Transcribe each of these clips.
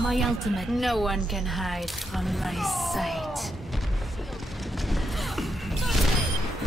My ultimate. No one can hide from my sight.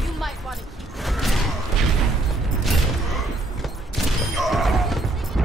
You might want to keep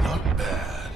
Not bad.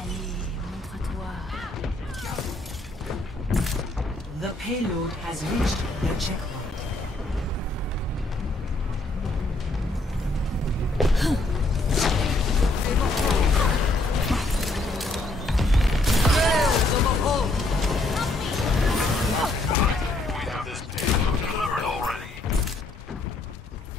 Allez, montre-toi. The payload has reached the checkpoint.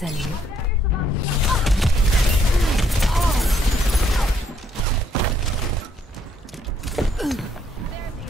Salut.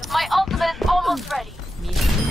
My ultimate is almost ready.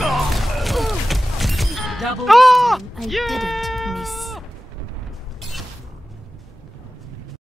Ah! Double ah! I did it.